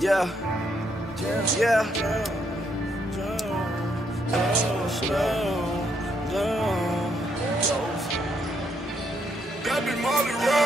Yeah. Yeah.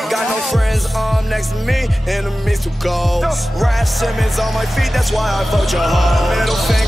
Got no friends um next to me, enemies too cold. Raf Simons on my feet, that's why I fucked your hoe. Middle fingers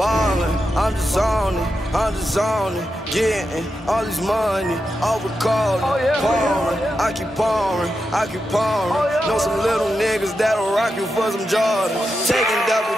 Ballin', I'm just on it, I'm just on it. Getting all this money, overcalling, oh, yeah, pouring. Yeah, yeah. I keep pouring, I keep pouring. Oh, yeah, know some little niggas that'll rock you for some Jordan. Taking double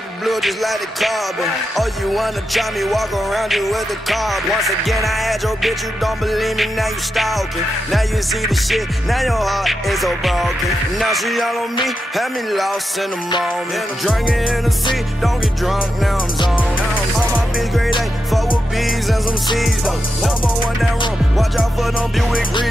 Navy blue just like the carbon. Oh, you wanna try me, walk around you with the carbon. Once again, I had your bitch, you don't believe me, now you stalking. Now you see the shit, now your heart is so broken. Now she all on me, had me lost in the moment. Drinking in the sea, don't get drunk, now I'm zoned. All my bitch grade A, fuck with B's and some C's though. Number one that room, watch out for them Buick Regals.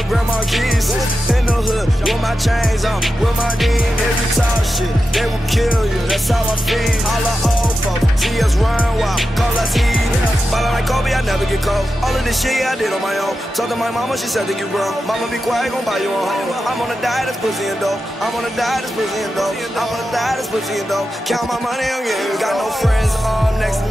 Out grandma keys. In the hood, with my chains on, with my dean. every talk shit, they will kill you. That's how I feel. All the old folks, see us run wild, call us heathens. Ballin' like Kobe, I never get cold. All of this shit, I did on my own. Talked to my mama, she said that you grown. Mama be quiet, gon' buy you a home. I'm on a diet, that's pussy and dope. I'm on a diet, that's pussy and dope. I'm on a diet, that's pussy and dope. Count my money, I'm getting got no friends um next to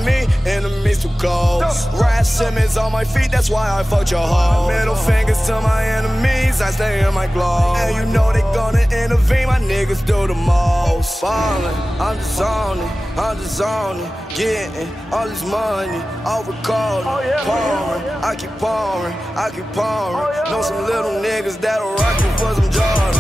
me, enemies too. Raf Simons on my feet, that's why I fucked your hoe. Middle fingers to my enemies, I stay in my glow. And you know they gonna intervene, my niggas do the most. Ballin', I'm just on it, I'm just on it. Getting all this money, overcalling, oh, yeah, oh, oh, pouring. Yeah, yeah. I keep pouring, I keep pouring. Oh, yeah, know some little niggas that'll rock you for some Jordan.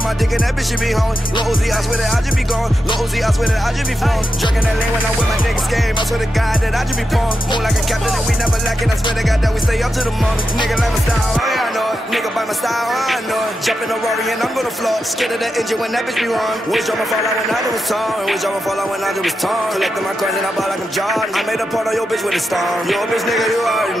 My dick and that bitch she be home. Lil Uzi, I swear that I just be gone. Lil Uzi, I swear that I just be flowing. Drinking that lane when I'm with my niggas game. I swear to God that I just be pouring. Move like a captain and we never lacking. I swear to God that we stay up to the moment. Nigga like my style, oh I know it. Nigga by my style, oh, I know it. Jump in a Rory and I'm gonna floor. Scared of the engine when that bitch be wrong. Wish drama fall out when I was torn. Wish drama fall out when I was torn. Collecting my coins and I ball like I'm Jordan. I made a part of your bitch with a storm. Your bitch nigga, you already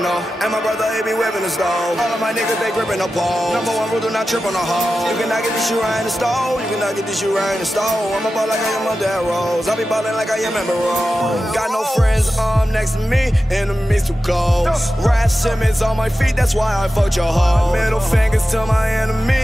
know. And my brother, he be whipping the stove. All of my niggas, they gripping the pole. Number one rule, do not trip on the hole. You cannot get this shit right in the stove. You cannot get this shit right in the stove. I'm a ball like I am on that rose. I be ballin' like I am Rose. Got no friends um next to me, enemies too cold. Raf Simons on my feet, that's why I fucked your hoe. Middle fingers to my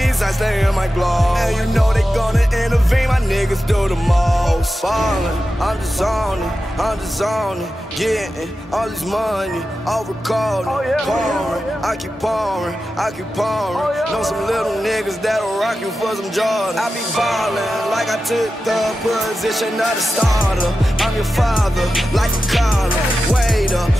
I stay in my glow. And you know they gonna intervene, my niggas do the most. Ballin', I'm just on it, I'm just on it. Getting all this money, overcalling, oh, yeah, pouring. Yeah, yeah. I keep pouring, I keep pouring. Oh, know some little niggas that'll rock you for some Jordan. I be ballin' like I took the position of the starter. I'm your father, like a collar. Wait up,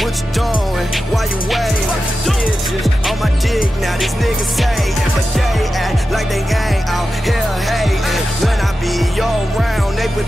what you doing? Why you waiting?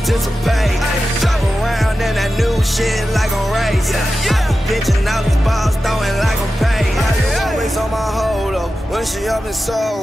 Participate. Drive around in that new shit like I'm racing. I be bitching all these balls, throwing like I'm paid. Always on my hold up when she up and so.